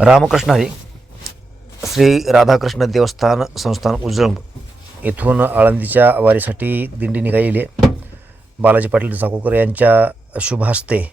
रामकृष्ण हरी श्री राधाकृष्ण देवस्थान संस्थान उजळंब येथून आळंदीच्या वारीसाठी दिंडी निघालेली आहे. बालाजी पाटील चाकोकर यांच्या शुभ हस्ते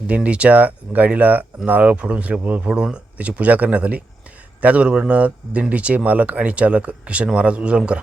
दिंडीच्या गाडीला नारळ फोडून श्रीफळ फोडून त्याची पूजा करण्यात आली. त्याचबरोबरनं दिंडीचे मालक आणि चालक किशन महाराज उजळमकर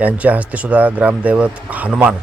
यांच्या हस्तेसुद्धा ग्रामदैवत हनुमान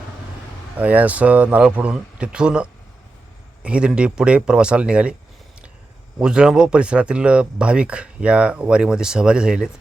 अ, यासह नारळ फोडून तिथून ही दिंडी पुढे प्रवासाला निघाली. उजळंब परिसरातील भाविक या वारीमध्ये सहभागी झालेले आहेत.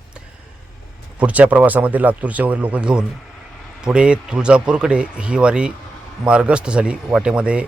पुढच्या प्रवासामध्ये लातूरचे वगैरे लोक घेऊन पुढे तुळजापूरकडे ही वारी मार्गस्थ झाली. वाटेमध्ये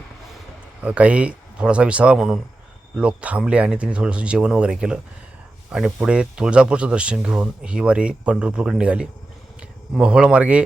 काही थोडासा विसावा म्हणून लोक थांबले आणि त्यांनी थोडंसं जेवण वगैरे केलं आणि पुढे तुळजापूरचं दर्शन घेऊन ही वारी पंढरपूरकडे निघाली. मोहोळमार्गे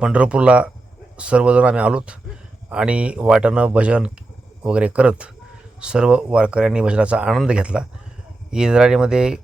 पंढरपूरला सर्वजण आम्ही आलोत आणि वाटानं भजन वगैरे करत सर्व वारकऱ्यांनी भजनाचा आनंद घेतला. इंद्राणीमध्ये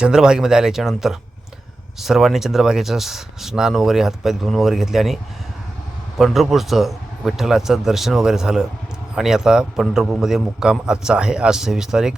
चंद्रभागेमध्ये आल्याच्यानंतर सर्वांनी चंद्रभागेचं स्नान वगैरे हातपाय धुवून वगैरे घेतले आणि पंढरपूरचं विठ्ठलाचं दर्शन वगैरे झालं. आणि आता पंढरपूरमध्ये मुक्काम आजचा आहे. आज सव्वीस तारीख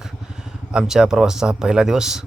आमच्या प्रवासाचा हा पहिला दिवस.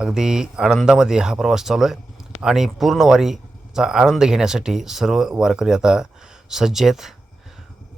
अगदी आनंदामध्ये हा प्रवास चालू आहे. आणि पूर्ण वारीचा आनंद घेण्यासाठी सर्व वारकरी आता सज्ज आहेत.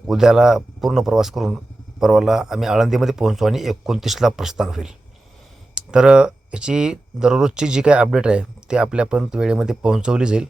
उद्याला पूर्ण प्रवास करून परवाला आम्ही आळंदीमध्ये पोहोचतो आणि एकोणतीसला प्रस्थान होईल. तर याची दररोजची जी काही अपडेट आहे ती आपल्यापर्यंत वेळेमध्ये पोहोचवली जाईल.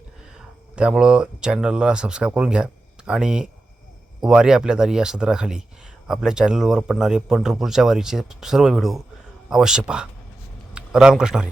त्यामुळं चॅनलला सबस्क्राईब करून घ्या आणि वारी आपल्या दारी या सदराखाली आपल्या चॅनलवर पडणारे पंढरपूरच्या वारीचे सर्व व्हिडिओ अवश्य पहा. रामकृष्ण हरी.